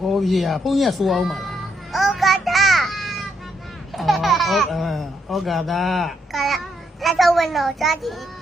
ဟိုကြီးอ่ะဖုန်းကြီးကဆိုအောင်ပါလားဩကတာအော်ဟုတ်အော်ဩကာသာကလာလက်တော့ဝင်တော့ကြည့်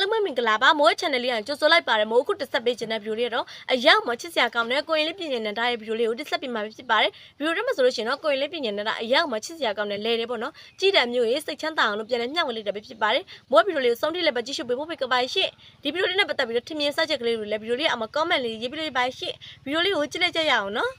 အားလုံးပဲမင်္ဂလာပါမိုး channel လေးကကြိုဆိုလိုက်ပါတယ်မိုးအခုတက်ဆက်ပေးခြင်းတဲ့ video လေးကတော့အရောက်မချစ်စရာကောင်းတဲ့ကိုရင်လေးပြင်နေတာရဲ့ video လေးကိုတက်ဆက်ပေးမှာဖြစ်ပါတယ် video ထဲမှာဆိုလို့ရှိရင်တော့ကိုရင်လေးပြင်နေတာအရောက်မချစ်စရာကောင်းတဲ့လဲတယ်ပေါ့နော်ကြည်တံမျိုးရေးစိတ်ချမ်းသာအောင်လို့ပြန်လဲမျှဝေလိုက်တာပဲဖြစ်ပါတယ်မိုး video လေးကိုဆုံးထိလည်းပဲကြည့်ရှုပေးဖို့ဖိတ်ကပါရှင့်ဒီ video လေးနဲ့ပတ်သက်ပြီးတော့ထင်မြင်စချက်ကလေးတွေလည်း video လေးအမ comment လေးရေးပြလိုက်ပါရှင့် video လေးကိုကြည့်လိုက်ကြရအောင်နော်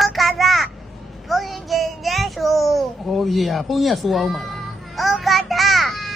ဩကတာဘုရင်ကျင်းကျဆူဟိုကြီးอ่ะဖုန်းကြီးကဆိုအောင်ပါလားဩကတာအော်ဟုတ်ဩကာ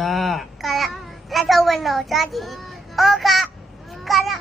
သာကလာလက်တော့ဝင်တော့ကြည့်ဩကကလာ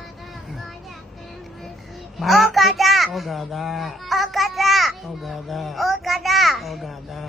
ဩကာသာဩကာသာဩကတာဩကာသာဩကတာဩကာသာ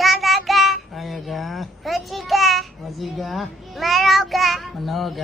ဒါနကအာယကဝချိကဝစီကမေရောကမနောက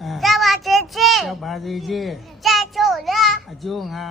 တပရောဒသဗ္ဗဒောတကတိတောခသိန်းသောအမေမေကိုအာအမှုအမြင့်မြတ်မှုအပြစ်တို့ကိုပေကိုအပြစ်တို့ကိုပေကိုအာတပချင်းချင်းရောက်ပါစေခြင်းချက်ချိုလားအကျိုးငါ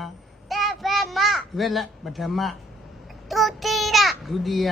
တဖမရွက်လက်ပထမသူတီရဒုတိယ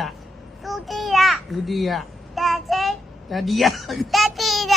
သူတီရဒုတိယတချင်းတတိယတတိရ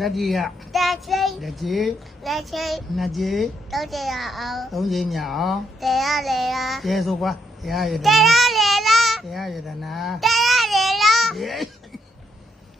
တတိယတချင်းတစ်ကြေးလက်ချင်းနှစ်ကြေးတော့ကြရအောင်သုံးကြေးမြောက်အောင်တရားလေလားကျဲဆိုကွာတရားရတတနာရားလေလားတရားရတနာတရားလေလားယေ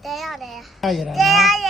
တရားလေတရားရတတနာရားလေလား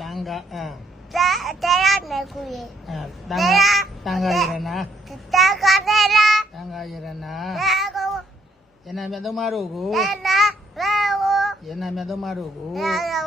တန်ခါအာတရားနေကူရေအာတန်ခါတန်ခါရတနာတာကတဲ့လားတန်ခါရတနာဒါကိုယနာမြတ်သုံးပါးတို့ကိုဒါနာလာကိုယနာမြတ်သုံးပါးတို့ကိုဒါရော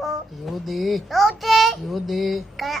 ကိုယိုသေးတို့တေယိုသေးကရ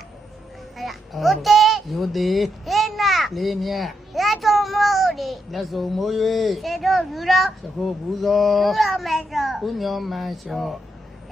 အဲ့တို့တေယိုသေးရနာလေးမြတ်ရတုံးမို့ဒီလက်စုံမိုးစေတို့ယူတော့၍သခုဘူးသောယူတော့မယ်ဆိုဥညောမန်းလျှော့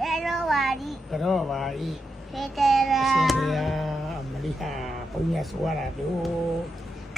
ရတော့ပါဒီကြောပါဤစေတဲ့ရာရှင်ဘုရားအမလီဟာဘုန်းကြီးဆိုရတာတို့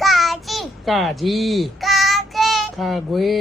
ကာကြီးကကြီးကာကေခါခွေ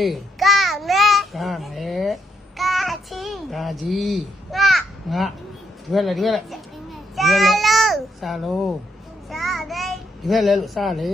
ကာမဲကမဲကာချီကကြီးငါငါရွက်လက်ရွက်လက်ဇာလုံးစာလုံးဇာဒိရွက်လက်လို့စားလေ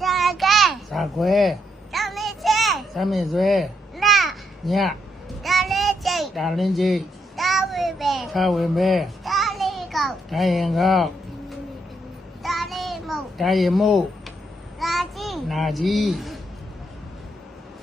ဇာကဲစာခွဲဇာမေချေစမ်းမင်းဆွဲနာညဒါလေးချိတ်ဒါလင်းကြီး ဒါဝေပဲခဝင်ပဲဒါလေးကောက်ဒိုင်ရင်ကောက်ဒါလေးမုတ်ဒိုင်ရင်မို့ဒါကြီးနာကြီး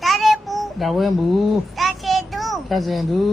ဒါလေးပူဒဝင်းဘူးဒါချေတူသတ်စင်သူ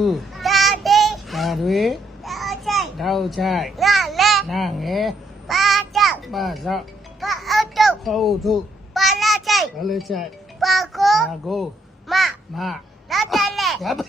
ဒါသေးဒါတွေဒါချိတ်တောက်ချိုက်ငါလဲနာငယ်ပါကြောက်ပစောက်ပါအုတ်တုတ်ဟုတ်ထုပါလာချိတ်ဘလေးချိုက်ပါကိုဒါကိုမမလာတယ်လေရပ်ပဲ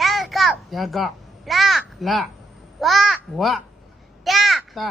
ဒါကောက်ရကောက် လာလဝါဝဒါသဟာ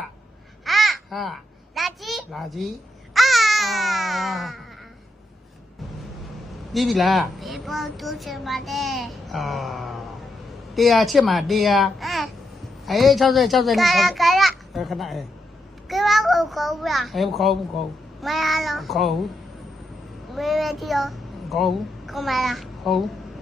ဟာဒါကြီးလာကြီးအာပြီးပြီလားဒီပေါ်တူချင်ပါတယ်အာတရားချစ်မှာတရားအဲအေး60 60ကာနဲ့ရကာရခဏအေးကဘာကိုကောဗျာအေးခေါ်ဘူးခေါ်မရလောခေါ်ဘူးမေဝတီယော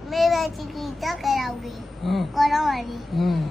ခေါ်ဘူးကမလာဟုတ်မေဝတီတီတက်ကြရောက်ပြီဟင်းကောတော့ပါဒီဟင်း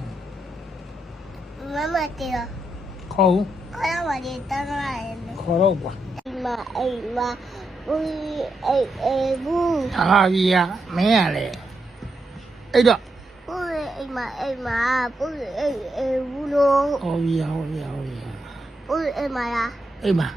မမတီယောခေါ်ဘူးကောတော့ပါဒီတန်းလာတယ်ခေါ်တော့ကွာမအိမ်မဘူးအိမ်အိမ်ဘူးအာကြီးရမင်းရလေအဲ့တော့ဘူးအိမ်မအိမ်မဘူးအိမ်အိမ်ဘူးလို့ဟောကြီးဟောကြီးဟောကြီးဘူးအိမ်မလားအိမ်မှာ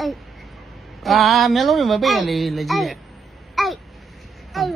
အိမ်အာမျက်လုံးတွေမပိတ်ရလေလက်ကြီးနဲ့အိမ်အိ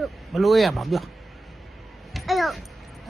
မ်ဘလို့ရမှာပြောအိမ်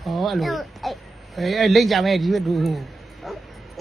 ဟောအဲ့လိုအိမ်အေးအဲ့လိမ့်ကြမယ်ဒီဘက်တူ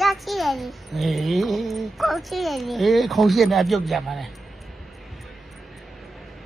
ရချီရည်အေးကိုချီရည်အေးခုံရှင်းနေပြုတ်ကြမှာလေ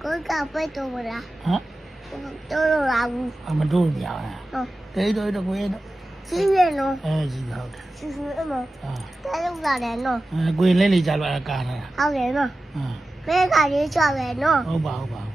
ကိုကပိတ်တော့မလားဟမ်တော်တော်လာဘူးအမတို့မရဘူးဟုတ်တေးတော့တော့ကိုရင်တော့ကြီးရနော်အဲကြီးဟုတ်တယ်ဆူဆူအမအာတဲလို့လာတယ်နော်အဲကိုရင်လဲနေကြလို့အကားနေတာဟုတ်တယ်နော်အာမဲကလေးချပဲနော်ဟုတ်ပါဟုတ်ပါဟုတ်ပါ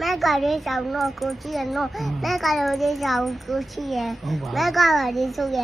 မဲကလေးဆောင်တော့ကိုကြည့်ရနော်မဲကလေးဆောင်ကိုကြည့်ရမဲကလေးဆိုရ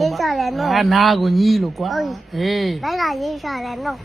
ရေးချလဲနော်အနာကိုညီးလို့ကွာဟေးမဲကရေးချလဲနော်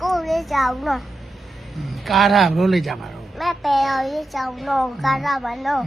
ကိုလေးဆောင်နော်ကားရဘလို့လေးကြမှာတော့မဲပေရောရေးဆောင်တော့ကားရပါနော်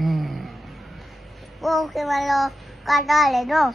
ကိုခင်မလို့ကားရလဲနော်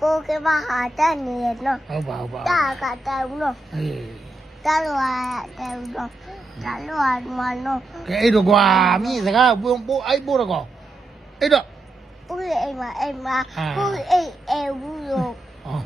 ကိုကမဟာတဲ့နေရနော်ဟုတ်ပါဟုတ်ပါတာကတဲ့ဦးနော်အေး တာလောတက်ဦးနော်တာလောမနော်ကဲအဲ့တော့ကွာမင်းစကားပို့ပို့အဲ့ပို့တော့ကောအဲ့တော့ဦးရဲ့အိမ်မှာအိမ်မှာအာဦးအိမ်အိမ်ဘူးရောအော်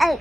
အဲ့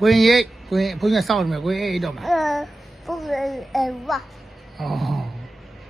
ကိုရင်ရိတ်ကိုရင်ဘုန်းကြီးစောင့်နေမယ်ကိုရင်အဲ့တော့မှာအဲဦးရဲ့အိမ်ပါအော်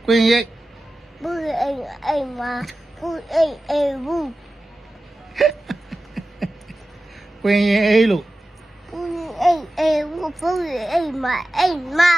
ကိုရင်ရိတ်ဦးရဲ့အိမ်အိမ်မှာဦးအိမ်အိမ်ဘူးကိုရင်အဲ့လို့ ဦးရဲ့အိမ်အိမ်ဘူးဦးရဲ့အိမ်မှာအိမ်မှာ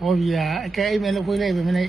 ဟောဗျာအကဲအိမ်မယ်လို့ဖွေးလိုက်ပဲမနေ့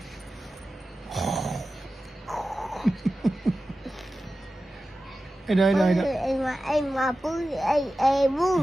အဲ့တော့အဲ့တော့အဲ့တော့အိမ်မှာအိမ်မှာဦးရဲ့အိမ်အိမ်ဘူး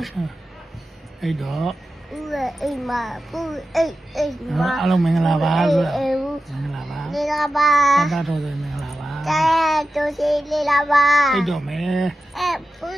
အဲ့တော့ဦးရဲ့အိမ်မှာဦးအိမ်အိမ်မှာအားလုံးမင်္ဂလာပါလို့အိမ်ဘူးမင်္ဂလာပါနေလာပါတတ်တော်ဆိုမင်္ဂလာပါတဲ့တူစီနေလာပါအဲ့တော့မယ်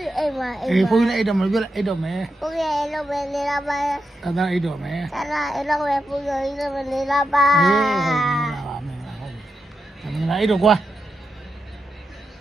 ကြီးအိမ်မှာအိမ်အေးမှာဘုန်းကြီးလည်းအိတ်တော့မယ်ပြောလိုက်အိတ်တော့မယ်ဘုန်းကြီးအိမ်လို့ပဲနေလာပါသာသာအိတ်တော့မယ်ဆရာအိမ်လို့ပဲဘုန်းကြီးအိမ်လို့ပဲနေလာပါအေးဟုတ်ပါပါမင်္ဂလာဟုတ်ပါမင်္ဂလာအိတ်တော့ကွာ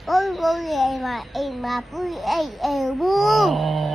ဘုန်းကြီးဘုန်းကြီးအိမ်မှာအိမ်မှာဘုန်းကြီးအိမ်အိမ်ဘူး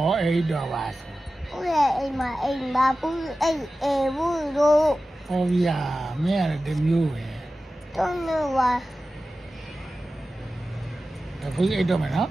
ဩအိတ်တော့ပါဆိုဘုန်းကြီးအိမ်မှာအိမ်မှာဘုန်းကြီးအိမ်အိမ်ဘူးတို့ဟောဗျာမင်းကလည်းတစ်မျိုးပဲတို့လို့ပါဒါဘုန်းကြီးအိတ်တော့မယ်နော်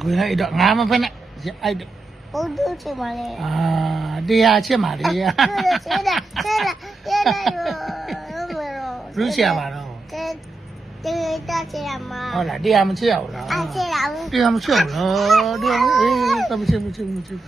ကိုယ်လည်းအဲ့တော့ငါမဖက်နဲ့အဲ့တော့ဘုဒ္ဓချင်ပါလေအာတရားချစ်ပါလေဆရာဆရာဆရာရလိုက်ရောရောလူရှာပါတော့တဲ့တဲ့တချင်မှာဟုတ်လားတရားမချစ်ရဘူးလားအချင်လာဘူးတရားမချစ်ဘူးလားတရားမအေးကမချစ်မချစ်မချစ်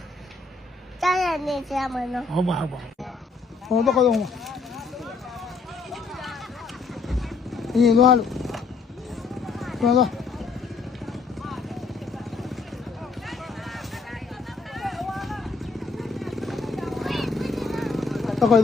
ကြားရနေကြမလို့ဟုတ်ပါဟုတ်ပါဟောတော့ကတော့အင်းသွားလို့သွားသွား 再换一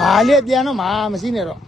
ဘာလဲပြန်တော့မှာမရှိနဲ့တော့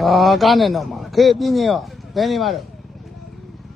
ဟာကားနဲ့တော့မှာခေပြင်းကြီးရောဘယ်နေမှာတော့ဟ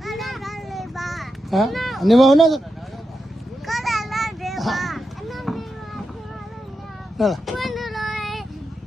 မ်နေမနော်ကားလာတယ်ပါအနနေမှာခင်မလို့ညာဟုတ်လားဘယ်လိုလဲ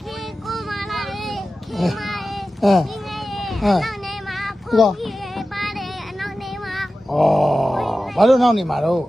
ခေကိုမလာလေခေမရေခေနေရေအနောက်နေမှာဖုန်းကြီးပါတယ်အနောက်နေမှာဩဘာလို့နောက်နေမှာတော့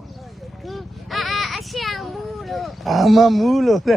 အမမူးလို့လေ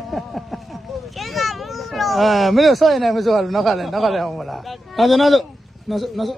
အာမင်းတို့ဆော့ရင်လည်းမဆော့ရလို့နောက်ကလည်းနောက်ကလည်းဟုတ်မလားနောက်ဆိုနောက်ဆိုနောက်ဆိုနောက်ဆို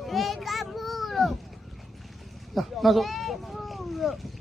နောက်ဆို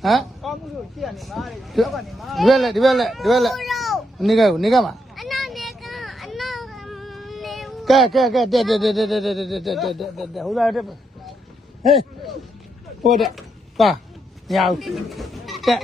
ဟမ်ဒီဘက်လက်ဒီဘက်လက်ဒီဘက်လက်နေကနေကမှာကဲကဲကဲတက်တက်တက်တက်တက်တက်တက်တက်တက်တက်ဟိုလာတက်ဟေးဟိုတက်ပါညောက်တက်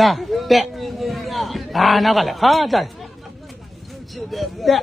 လာတက်အာနောက်ကလည်းဟာကြိုက်တက်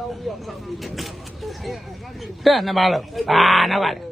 တက်နှမလို့အာနောက်ကလည်း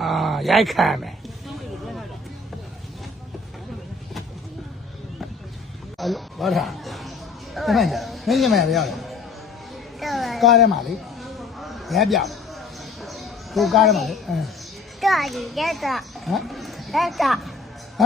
အာရိုက်ခံမယ်ဘာသာတမန်မင်းညမရပြောတယ်ကားထဲမှာလေရဲပြောင်းကိုကားထဲမှာလေအဲတော်ကြီးကတော့ဟမ် லேட்டா ஆ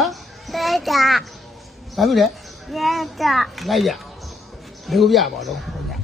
லேட்டா ဘာဖြစ်လဲ லேட்டா လိုက်ရဘယ်ကိုပြပါတော့ဟုတ်လား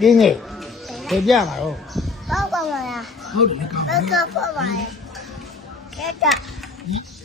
ကင်းငယ်ဘယ်ပြမှာတော့ဘောက်ပါမလားဟုတ်တယ်ကောင်းပါဘောက်ကဖို့ပါလေလက်တာ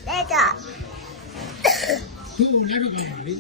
လက်တာသူ့လက်တော့ကောင်းပါလေ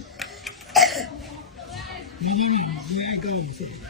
မင်းကလည်းဒီအကောင်မဆက်ဘူး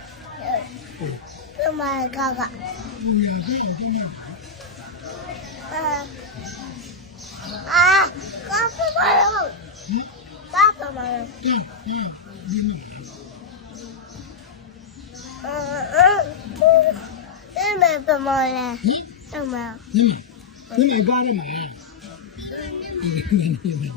ဟုတ်ကဲ့မကောက်ကဘုရားက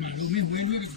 မှာလူမင်းဝင်နေတယ်ဘ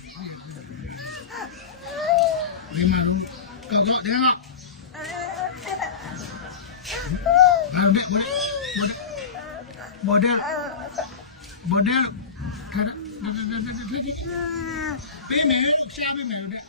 ယ်မှာလုံးကတော့တဲ့ကဘာလဲဘာလဲဘာလဲဘာလဲခရပေးမယ်ရှာပေးမယ်တဲ့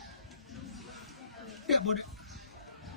တဲ့ဘောတဲ့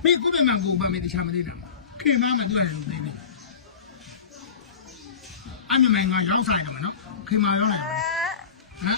မိကုမမကိုဘာမေတချာမသေးတာခင်မမတွေ့တယ်လို့ပြေးပြီအမမိုင်ကရောက်ဆိုင်တယ်မနော်ခင်မရောက်လိုက် မ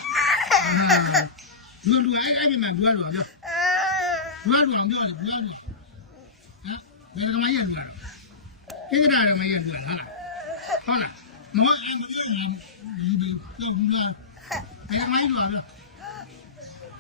ှရလူရပြော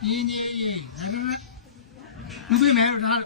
ရင်းကြီးဒါလည်းလူပေးမယ်တော့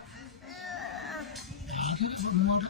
မောဒ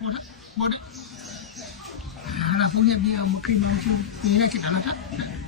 မောဒမောဒအာနာဖုန်းရပြမခိမောင်ချူဒီနေ့ချစ်တာလားဒီနေ့ချစ်တာဘလို့ချစ်တာဘုရားဘလို့ချစ်မလို့ခိ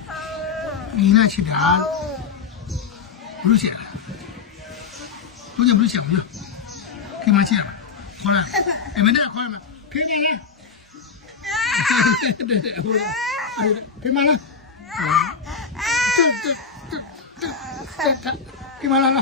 မောင်ချစ်တာခေါ်လာအမနဲ့ခေါ်လာခိမောင်လားခိမောင်လားခိမောင်လား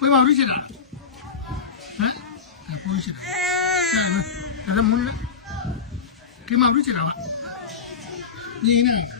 ဘယ်မှာဘလို့ချစ်တာဟမ်ဘလို့ချစ်တာဒါမွန်းလားဒီမှာဘူးချင်တာကညီနေအာဒိတ်ကြမှာထားထားလို့ထမနဲ့ညီညီညီညီ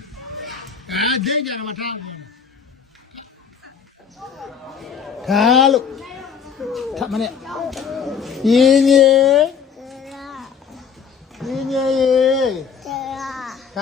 ထ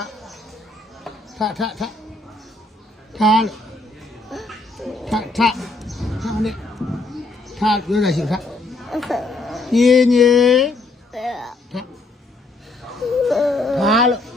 ထထထထားလို့ထထထမနဲ့ထားပြောရရှိထညီညီထထားလို့အ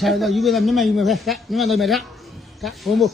ချာတော့ယူပေးတာမျက်မှန်ယူမယ်ဖက်ကမျက်မှန်တော့မယ်ထားကဘုံဘုံ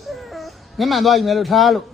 မျက်မှန်သွားယူမယ်လို့ထားလို့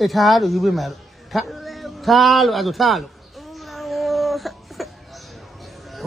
အေးထားလို့ယူပေးမယ်လို့ထားထားလို့အဲ့ဒါထားလို့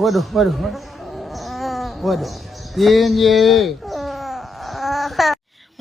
ဝတ်တော့ဝတ်တော့ဝတ်တော့ပြင်းကြီး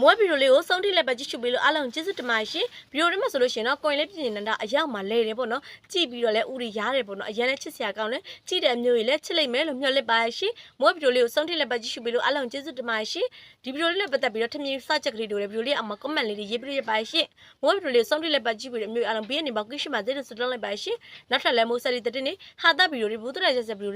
မွေးဗီဒီယိုလေးကိုဆုံးထိလက်ပဲကြည့်ရှုပြီးလို့အားလုံးကျေးဇူးတင်ပါတယ်ရှင်ဗီဒီယိုထဲမှာဆိုလို့ရှိရင်တော့ကိုင်လေးပြင်နေတာအရောက်မှာလဲတယ်ပေါ့နော်ကြည့်ပြီးတော့လဲဥရီရားတယ်ပေါ့နော်အရင်လည်းချစ်စရာကောင်းတယ်ကြည့်တဲ့အမျိုးကြီးလည်းချစ်လိုက်မယ်လို့မျှော်လင့်ပါရှင်မွေးဗီဒီယိုလေးကိုဆုံးထိလက်ပဲကြည့်ရှုပြီးလို့အားလုံးကျေးဇူးတင်ပါတယ်ရှင်ဒီဗီဒီယိုလေးနဲ့ပတ်သက်ပြီးတော့ထမင်းစချက်ကလေးတို့လည်းဗီဒီယိုလေးအမှာ comment လေးတွေရေးပြရပါရှင်မွေးဗီဒီယိုလေးကိုဆုံးထိလက်ပဲကြည့်ပြီးတော့အမျိုးကြီးအားလုံးဘေးကနေပါကိရှိမှသေးတယ်ဆိုတော့လိုက်ပါရှင်နောက်ထပ်လည်းမိုးဆက်လေးတဲ့နေ့ဟာတာဗီဒီယိုလေးဘူးတဲ့ရက်ဆက်ဗီဒီယို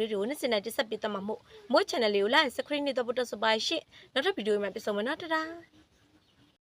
လေးတွေကိုနေ့စဉ်နဲ့တက်ဆက်ပေးတတ်မှာမို့မွေး channel လေးကို like subscribe နေတော့ပုတ်တော့ဆိုပါရှင်နောက်ထပ်ဗီဒီယိုမှာပြန်ဆုံမယ်နော်တဒါ